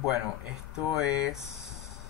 Bueno, esto es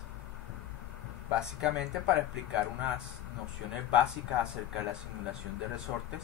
básicamente para explicar unas nociones básicas acerca de la simulación de resortes.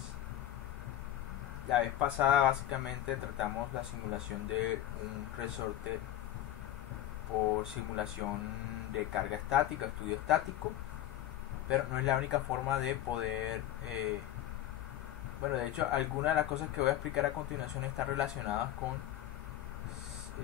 La vez pasada básicamente tratamos la simulación de un resorte por simulación de carga estática, estudio estático, pero no es la única forma de poder... Eh, bueno, de hecho, algunas de las cosas que voy a explicar a continuación están relacionadas con,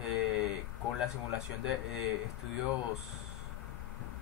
eh, con la simulación de eh, estudios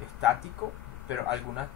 estático, pero algunas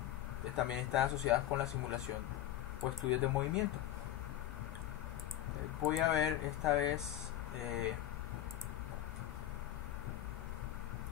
también están asociadas con la simulación o estudios de movimiento. Voy a ver esta vez,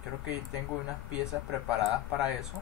creo que tengo unas piezas preparadas para eso,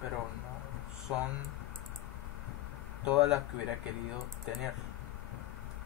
pero no son todas las que hubiera querido tener.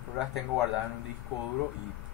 Yo las tengo guardadas en un disco duro y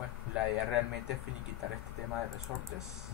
bueno, la idea realmente es finiquitar este tema de resortes.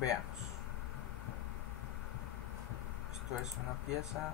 Veamos. Esto es una pieza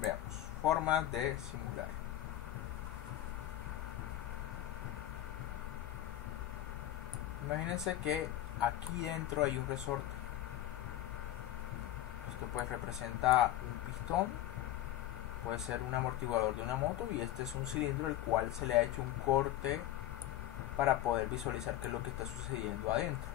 Veamos, forma de simular. Imagínense que aquí dentro hay un resorte. Esto pues representa un pistón, puede ser un amortiguador de una moto y este es un cilindro el cual se le ha hecho un corte para poder visualizar qué es lo que está sucediendo adentro.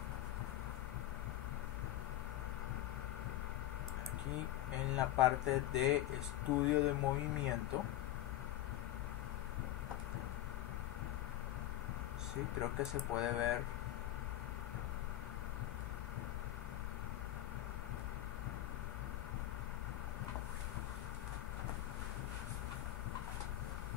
Aquí en la parte de estudio de movimiento sí, creo que se puede ver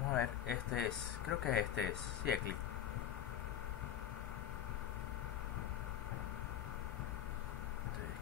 Vamos a ver, este creo que este es, sí, clic.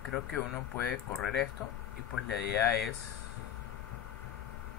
creo que uno puede correr esto y pues la idea es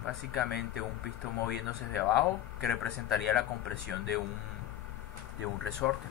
básicamente un pistón moviéndose de abajo que representaría la compresión de un de un resorte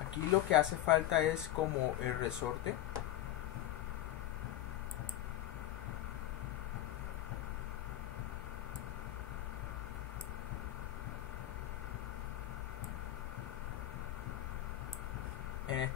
aquí lo que hace falta es como el resorte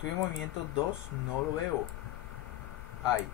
en estudio de movimiento 2 no lo veo. Hay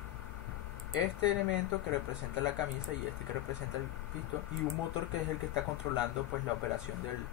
este elemento que representa la camisa y este que representa el pistón y un motor que es el que está controlando pues la operación del,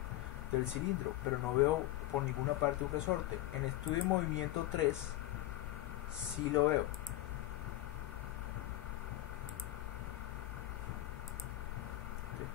del cilindro, pero no veo por ninguna parte un resorte. En estudio de movimiento 3 sí lo veo.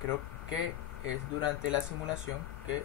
creo que es durante la simulación que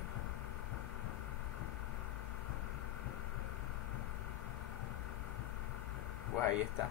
ahí está.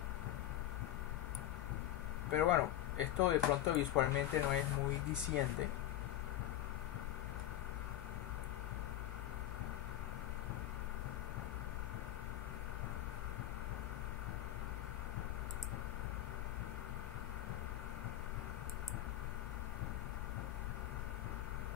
Pero bueno, esto de pronto visualmente no es muy diciente.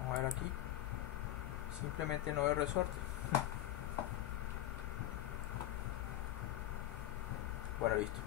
Vamos a ver aquí. Simplemente no veo resorte. Bueno, listo.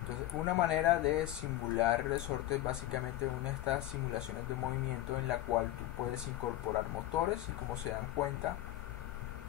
Entonces, una de simular resortes básicamente una de estas simulaciones de movimiento en la cual tú puedes incorporar motores y como se dan cuenta,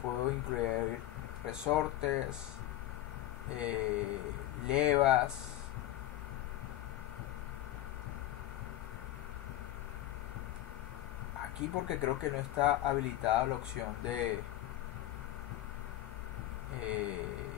puedo incluir resortes, eh, levas, aquí porque creo que no está habilitada la opción de eh,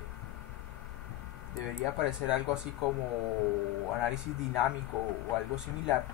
debería aparecer algo así como análisis dinámico o algo similar.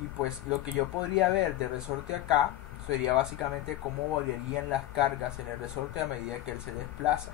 Y pues lo que yo podría ver de resorte acá sería básicamente cómo variarían las cargas en el resorte a medida que él se desplaza.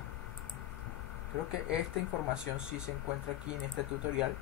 Creo que esta información sí se encuentra aquí en este tutorial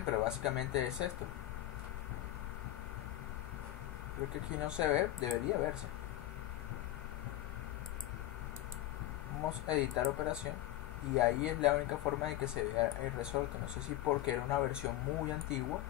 pero básicamente es esto. creo que aquí no se ve debería verse. Vamos a editar operación. Y ahí es la única forma de que se vea el resorte. No sé si porque era una versión muy antigua.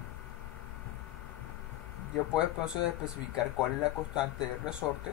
Yo puedo entonces especificar cuál es la constante del resorte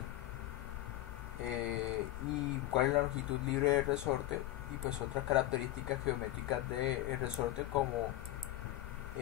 eh, y cuál es la longitud libre del resorte y pues otras características geométricas del resorte como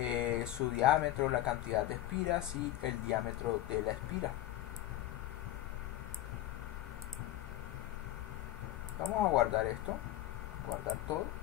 eh, su diámetro, la cantidad de espiras y el diámetro de la espira. Vamos a guardar esto, guardar todo.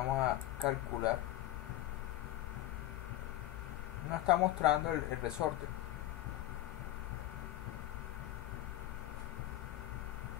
Vamos a calcular no está mostrando el, resorte.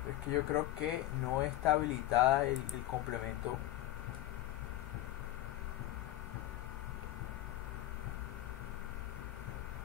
Es que yo creo que no está habilitada el, el complemento.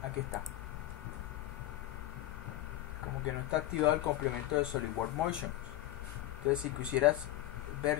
Aquí está. Como que no está activado el complemento de SolidWorks Motion. Entonces si quisieras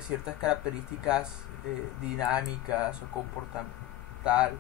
ciertas características eh, dinámicas o comportamental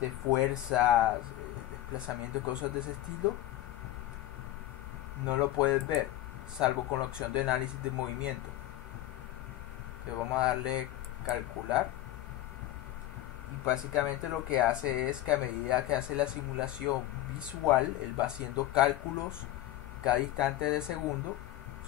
de fuerzas, eh, desplazamiento cosas de ese estilo, no lo puedes ver, salvo con la opción de análisis de movimiento. Le vamos a darle calcular y básicamente lo que hace es que a medida que hace la simulación visual, él va haciendo cálculos cada instante de segundo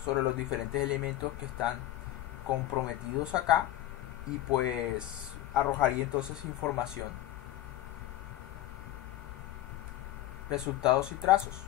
sobre los diferentes elementos que están comprometidos acá y pues arrojaría entonces información. Resultados y trazos.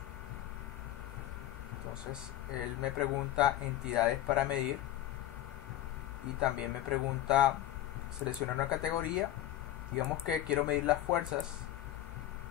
Entonces él me pregunta entidades para medir y también me pregunta selecciona una categoría. Digamos que quiero medir las fuerzas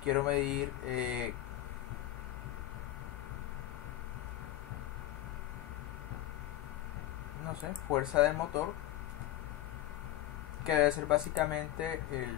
quiero medir eh, fuerza del motor, que debe ser básicamente el,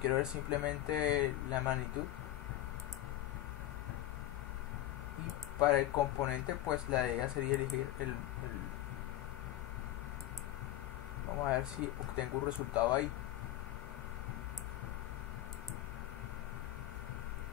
quiero ver simplemente la magnitud. Y para el componente, pues la idea sería elegir el, el vamos a ver si obtengo un resultado ahí.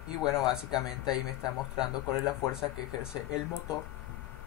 Y bueno, básicamente ahí me está mostrando cuál es la fuerza que ejerce el motor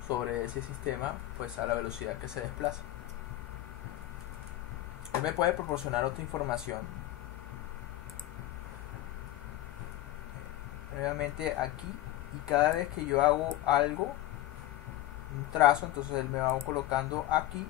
sobre ese sistema pues a la velocidad que se desplaza. Él me puede proporcionar otra información. Nuevamente aquí y cada vez que yo hago algo, un trazo, entonces él me va colocando aquí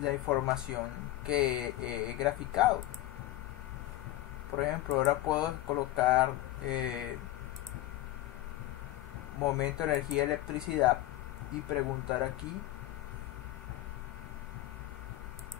la información que he graficado. Por ejemplo, ahora puedo colocar eh, momento, energía, electricidad y preguntar aquí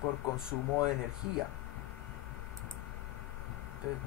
por consumo de energía.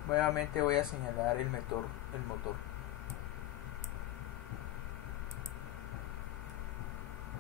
Nuevamente voy a señalar el motor, el motor.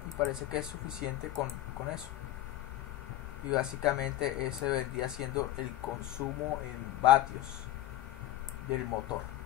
Y parece que es suficiente con, con eso. Y básicamente ese vendría siendo el consumo en vatios del motor.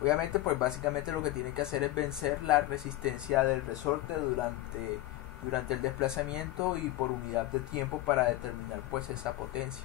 Obviamente, pues básicamente lo que tiene que hacer es vencer la resistencia del resorte durante, durante el desplazamiento y por unidad de tiempo para determinar pues esa potencia.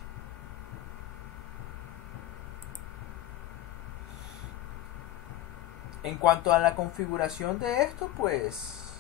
En cuanto a la configuración de esto, pues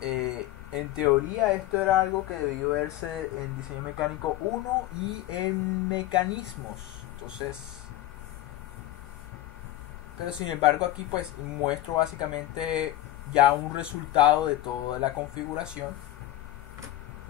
eh, en teoría esto era algo que debió verse en diseño mecánico 1 y en mecanismos. Entonces, pero sin embargo aquí pues muestro básicamente ya un resultado de toda la configuración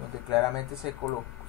donde claramente se,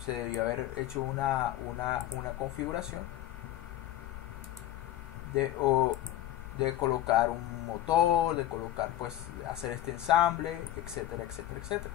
se debió haber hecho una, una, una configuración de, o de colocar un motor, de colocar pues hacer este ensamble, etcétera, etcétera, etcétera.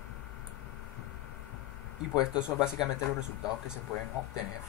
Y pues estos son básicamente los resultados que se pueden obtener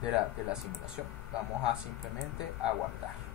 de la, de la simulación. Vamos a simplemente aguardar.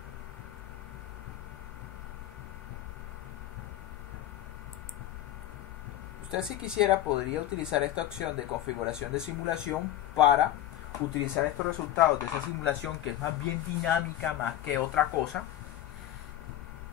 Usted si quisiera podría utilizar esta opción de configuración de simulación para utilizar estos resultados de esa simulación que es más bien dinámica más que otra cosa.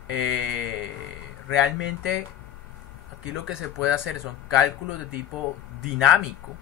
Eh, realmente aquí lo que se puede hacer son cálculos de tipo dinámico,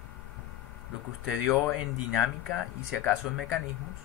lo que usted dio en dinámica y si acaso en mecanismos,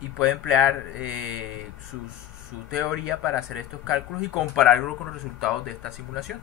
y, puede emplear eh, su teoría para hacer estos cálculos y compararlo con los resultados de esta simulación.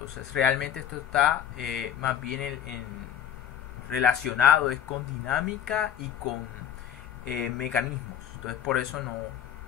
Entonces realmente esto está eh, más bien en, relacionado es con dinámica y con eh, mecanismos. Entonces por eso no,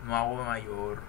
no hago mayor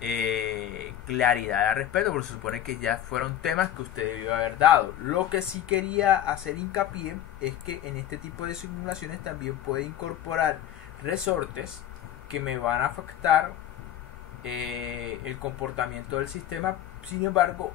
eh, claridad al respecto, porque se supone que ya fueron temas que usted debió haber dado. Lo que sí quería hacer hincapié es que en este tipo de simulaciones también puede incorporar resortes que me van a afectar el comportamiento del sistema. Sin embargo,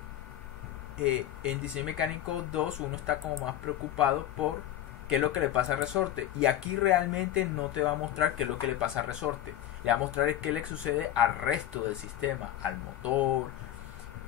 eh, en diseño mecánico 2 uno está como más preocupado por qué es lo que le pasa al resorte. Y aquí realmente no te va a mostrar qué es lo que le pasa al resorte. Le va a mostrar qué le sucede al resto del sistema, al motor,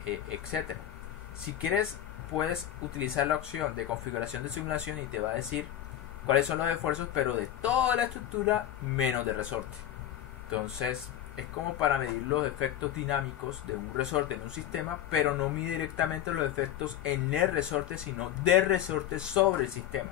eh, etc. Si quieres, puedes utilizar la opción de configuración de simulación y te va a decir cuáles son los esfuerzos, pero de toda la estructura menos de resorte. Entonces, es como para medir los efectos dinámicos de un resorte en un sistema, pero no mide directamente los efectos en el resorte, sino de resorte sobre el sistema.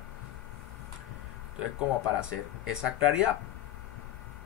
Entonces, como para hacer esa claridad.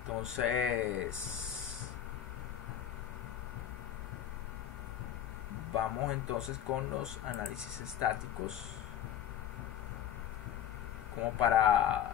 Entonces, vamos entonces con los análisis estáticos. Como para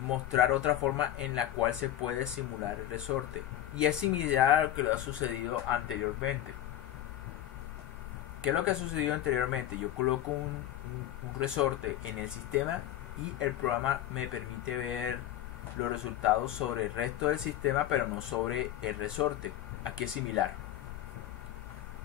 mostrar otra forma en la cual se puede simular el resorte. Y es similar a lo que lo ha sucedido anteriormente. ¿Qué es lo que ha sucedido anteriormente? Yo coloco un, resorte en el sistema y el programa me permite ver los resultados sobre el resto del sistema, pero no sobre el resorte. Aquí es similar.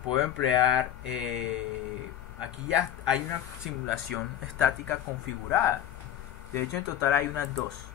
Puedo emplear, eh, aquí ya hay una simulación estática configurada de hecho, en total hay unas dos.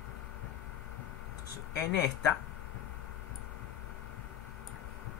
en esta,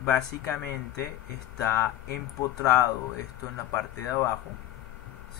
básicamente está empotrado esto en la parte de abajo.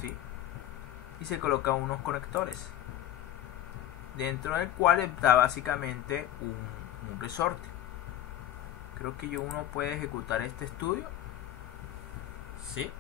¿sí? Y se colocan unos conectores. Dentro del cual está básicamente un, un resorte. Creo que yo uno puede ejecutar este estudio. ¿Sí?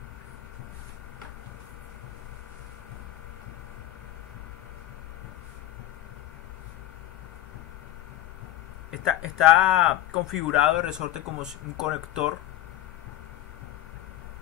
Está, está configurado el resorte como un conector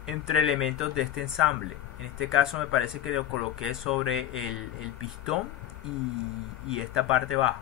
entre elementos de este ensamble. En este caso me parece que lo coloqué sobre el, el pistón y, y esta parte baja.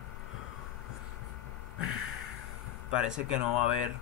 Parece que no va a haber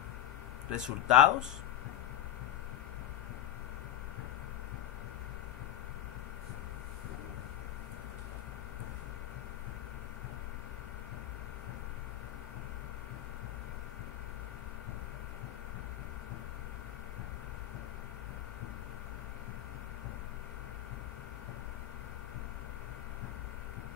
resultados.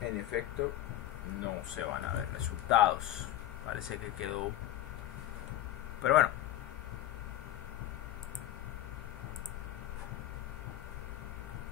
en no se van a ver resultados. Parece que quedó... Pero bueno.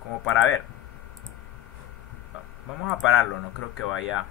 Como para ver. Vamos a pararlo, no creo que vaya...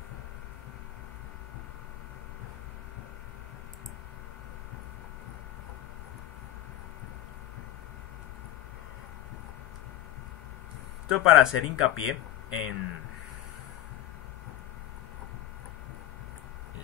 Esto para hacer hincapié en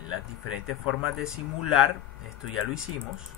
las diferentes formas de simular, esto ya lo hicimos.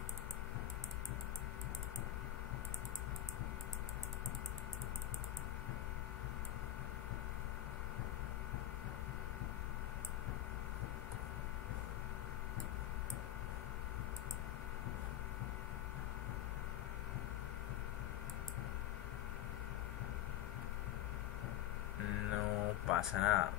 No pasa nada.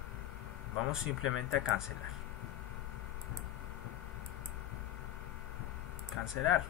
Vamos simplemente a cancelar. Cancelar.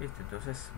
Entonces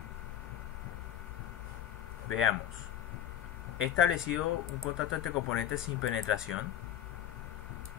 Veamos. He establecido un contacto entre componentes sin penetración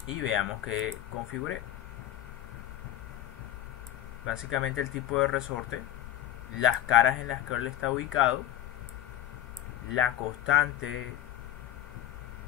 y veamos que configuré. Básicamente el tipo de resorte, las caras en las que él está ubicado, la constante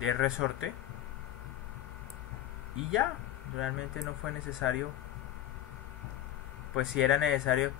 de resorte. Y ya, realmente no fue necesario, pues si era necesario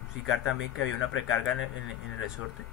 explicar también que había una precarga en el, resorte.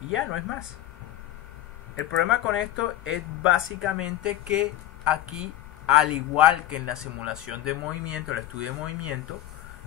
Y ya, no es más. El problema con esto es básicamente que aquí, al igual que en la simulación de movimiento, el estudio de movimiento,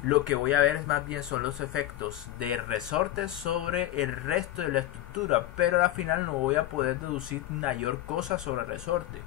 lo que voy a ver es más bien son los efectos de resorte sobre el resto de la estructura, pero al final no voy a poder deducir mayor cosa sobre el resorte.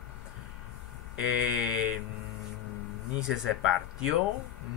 Eh, ni se se partió,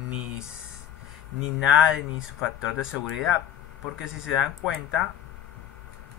ni, ni nada, ni su factor de seguridad, porque si se dan cuenta,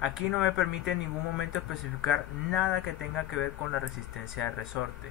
aquí no me permite en ningún momento especificar nada que tenga que ver con la resistencia de resorte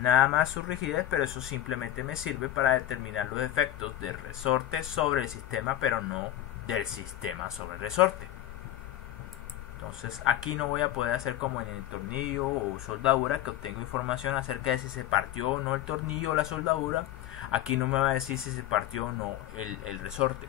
nada más su rigidez, pero eso simplemente me sirve para determinar los efectos del resorte sobre el sistema, pero no del sistema sobre el resorte. Entonces aquí no voy a poder hacer como en el tornillo o soldadura que obtengo información acerca de si se partió o no el tornillo o la soldadura. Aquí no me va a decir si se partió o no el, el resorte.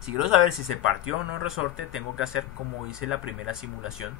Si quiero saber si se partió o no el resorte, tengo que hacer como hice la primera simulación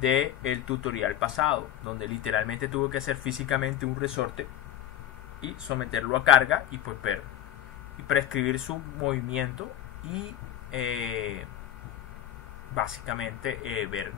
del el tutorial pasado, donde literalmente tuve que hacer físicamente un resorte y someterlo a carga y pues ver y prescribir su movimiento y eh, básicamente eh, ver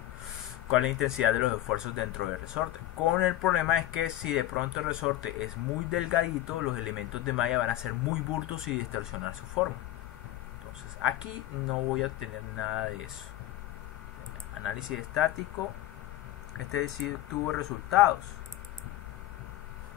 cuál es la intensidad de los esfuerzos dentro del resorte. Con el problema es que si de pronto el resorte es muy delgadito, los elementos de malla van a ser muy burtos y distorsionar su forma. Entonces aquí no voy a tener nada de eso análisis estático este decir tuvo resultados.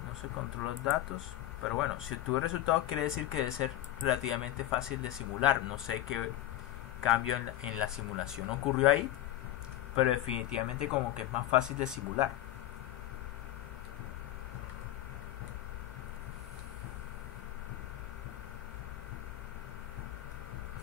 No se controla los datos pero bueno si tuvo resultados quiere decir que debe ser relativamente fácil de simular. No sé qué cambio en la, simulación ocurrió ahí pero definitivamente como que es más fácil de simular.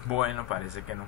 Bueno parece que no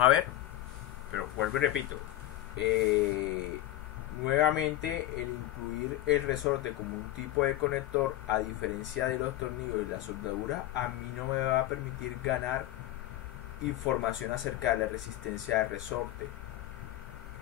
a ver, pero vuelvo y repito, eh, nuevamente el incluir el resorte como un tipo de conector, a diferencia de los tornillos y la soldadura, a mí no me va a permitir ganar información acerca de la resistencia de resorte,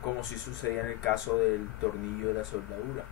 como si sucedía en el caso del tornillo de la soldadura.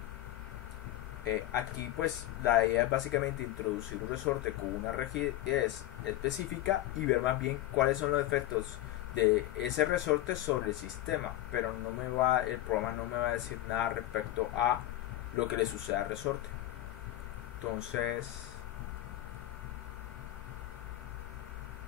Eh, aquí pues la idea es básicamente introducir un resorte con una rigidez específica y ver más bien cuáles son los efectos de ese resorte sobre el sistema, pero no me va, el programa no me va a decir nada respecto a lo que le sucede al resorte. Entonces,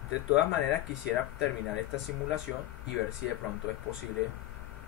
de todas maneras quisiera terminar esta simulación y ver si de pronto es posible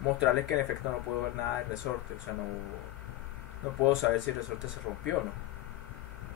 mostrarles que en efecto no puedo ver nada del resorte, o sea, no, no puedo saber si el resorte se rompió o no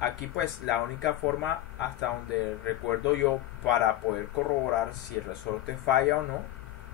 aquí pues la única forma hasta donde recuerdo yo para poder corroborar si el resorte falla o no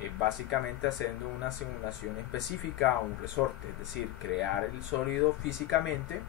es básicamente haciendo una simulación específica a un resorte, es decir, crear el sólido físicamente,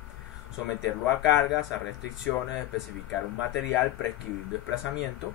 someterlo a cargas, a restricciones, especificar un material, prescribir desplazamiento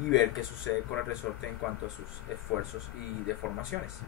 y ver qué sucede con el resorte en cuanto a sus esfuerzos y deformaciones.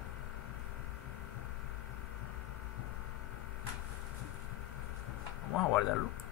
Vamos a guardarlo.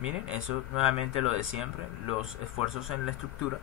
Miren, eso nuevamente lo de siempre, los esfuerzos en la estructura.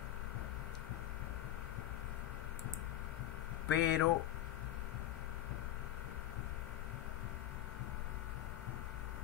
Pero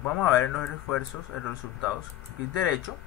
vamos a ver en los esfuerzos, los resultados. Clic derecho.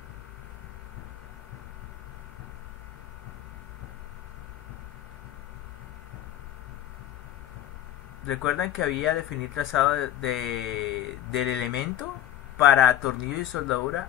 Recuerdan que había definir trazado de, del elemento para tornillo y soldadura,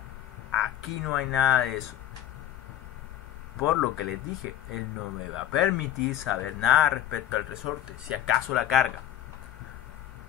aquí no hay nada de eso. Por lo que les dije, él no me va a permitir saber nada respecto al resorte, si acaso la carga.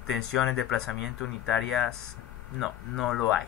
Tensiones, desplazamiento unitarias, no, no lo hay.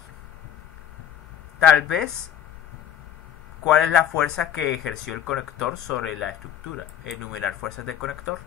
Tal vez ¿Cuál es la fuerza que ejerció el conector sobre la estructura? Enumerar fuerzas del conector.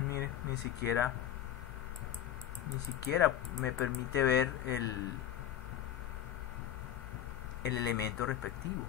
Mire, ni siquiera ni siquiera me permite ver el el elemento respectivo.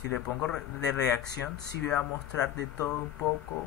Si le pongo de reacción, sí voy a mostrar de todo un poco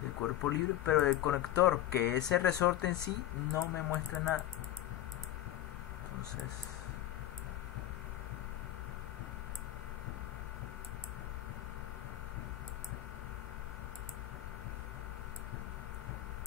del cuerpo libre, pero del conector, que ese resorte en sí no me muestra nada. Entonces,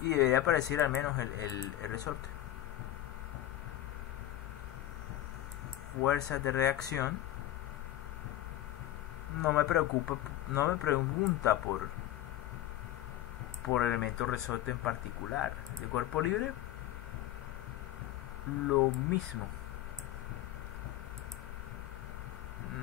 y debería aparecer al menos el, el resorte. Fuerzas de reacción. No me preocupa, no me pregunta por por elemento resorte en particular. De cuerpo libre, lo mismo.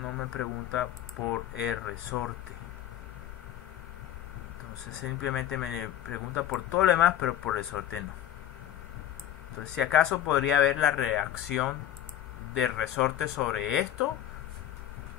No me pregunta por el resorte. Simplemente me pregunta por todo lo demás, pero por resorte no. Entonces si acaso podría haber la reacción de resorte sobre esto,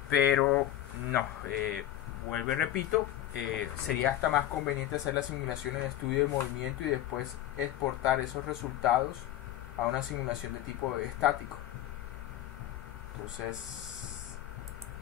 pero no. Eh, vuelvo y repito, eh, sería hasta más conveniente hacer la simulación en estudio de movimiento y después exportar esos resultados a una simulación de tipo estático. Entonces,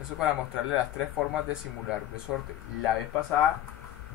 eso para mostrarle las tres formas de simular resorte. La vez pasada,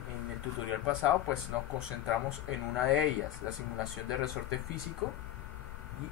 en el tutorial pasado, pues nos concentramos en una de ellas, la simulación de resorte físico.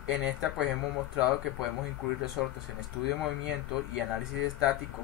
Y en esta pues hemos mostrado que podemos incluir resortes en estudio de movimiento y análisis estático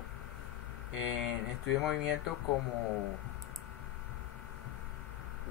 en estudio de movimiento como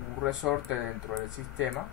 un resorte dentro del sistema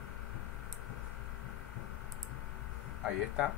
ahí está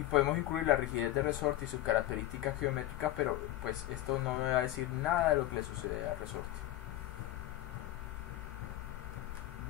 y podemos incluir la rigidez del resorte y sus características geométricas pero pues esto no me va a decir nada de lo que le sucede al resorte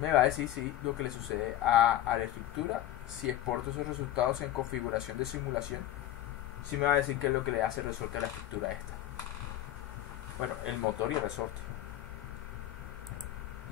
me va a decir sí lo que le sucede a, a la estructura si exporto esos resultados en configuración de simulación si me va a decir qué es lo que le hace resorte a la estructura esta. Bueno, el motor y el resorte.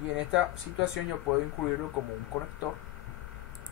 Y en esta situación yo puedo incluirlo como un conector,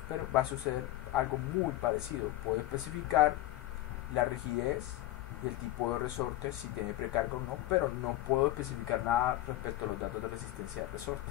pero va a suceder algo muy parecido. Puedo especificar la rigidez y el tipo de resorte, si tiene precarga o no, pero no puedo especificar nada respecto a los datos de resistencia del resorte.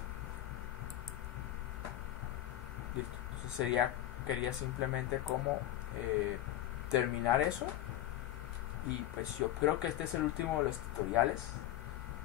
Listo. Entonces sería, quería simplemente eh, terminar eso. Y pues yo creo que este es el último de los tutoriales,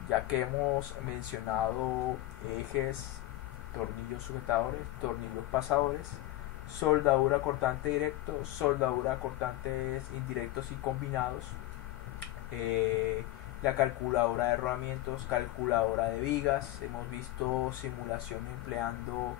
ya que hemos mencionado ejes, tornillos sujetadores, tornillos pasadores, soldadura cortante directo, soldadura cortantes indirectos y combinados, eh, la calculadora de rodamientos, calculadora de vigas, hemos visto simulación empleando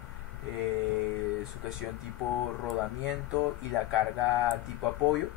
eh, sujeción tipo rodamiento y la carga tipo apoyo.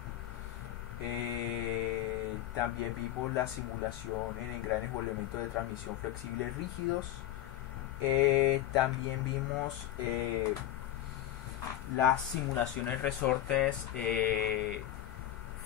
Eh, también vimos la simulación en engranes o elementos de transmisión flexibles rígidos. Eh, también vimos las simulaciones resortes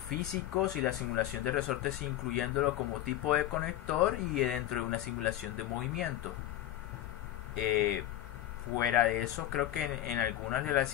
físicos y la simulación de resortes incluyéndolo como tipo de conector y dentro de una simulación de movimiento fuera de eso, creo que en, algunas de las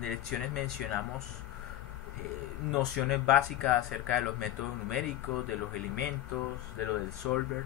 lecciones mencionamos eh, nociones básicas acerca de los métodos numéricos, de los elementos, de lo del solver.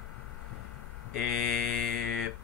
Eh,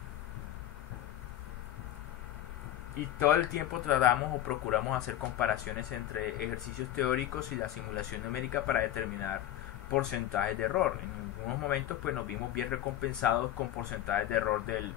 y todo el tiempo tratamos o procuramos hacer comparaciones entre ejercicios teóricos y la simulación numérica para determinar porcentajes de error. En algunos momentos pues nos vimos bien recompensados con porcentajes de error del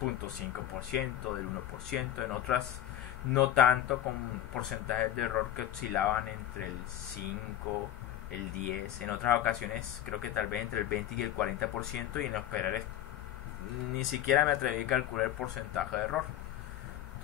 0.5%, del 1%, en otras no tanto con porcentajes de error que oscilaban entre el 5, el 10, en otras ocasiones creo que tal vez entre el 20 y el 40% y en los perales ni siquiera me atreví a calcular el porcentaje de error.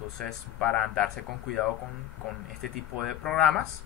Entonces, para andarse con cuidado con, con este tipo de programas,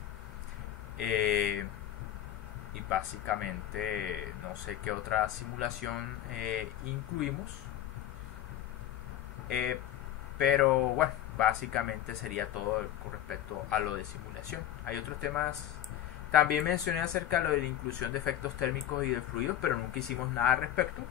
eh, y básicamente no sé qué otra simulación eh, incluimos eh, pero bueno, básicamente sería todo con respecto a lo de simulación. Hay otros temas. También mencioné acerca de lo de la inclusión de efectos térmicos y de fluidos, pero nunca hicimos nada al respecto.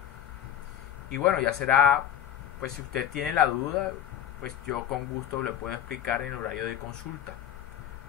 Y bueno, ya será, pues si usted tiene la duda, pues yo con gusto le puedo explicar en horario de consulta.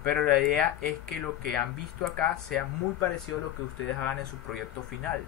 Pero la idea es que lo que han visto acá sea muy parecido a lo que ustedes hagan en su proyecto final,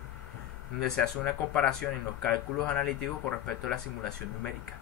donde se hace una comparación en los cálculos analíticos con respecto a la simulación numérica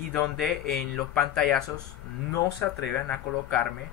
y donde en los pantallazos no se atreven a colocarme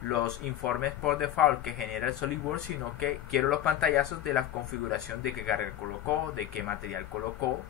los informes por default que genera el SolidWorks, sino que quiero los pantallazos de la configuración de qué carga colocó, de qué material colocó,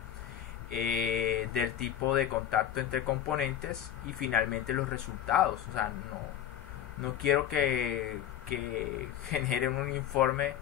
eh, del tipo de contacto entre componentes y finalmente los resultados. O sea, no, no quiero que, que generen un informe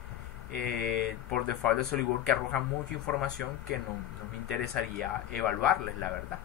eh, por default de SolidWorks que arroja mucha información que no, no me interesaría evaluarles, la verdad.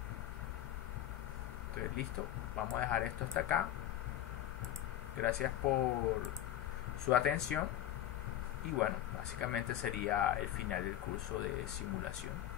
Entonces, listo, vamos a dejar esto hasta acá. Gracias por su atención. Y bueno, básicamente sería el final del curso de simulación.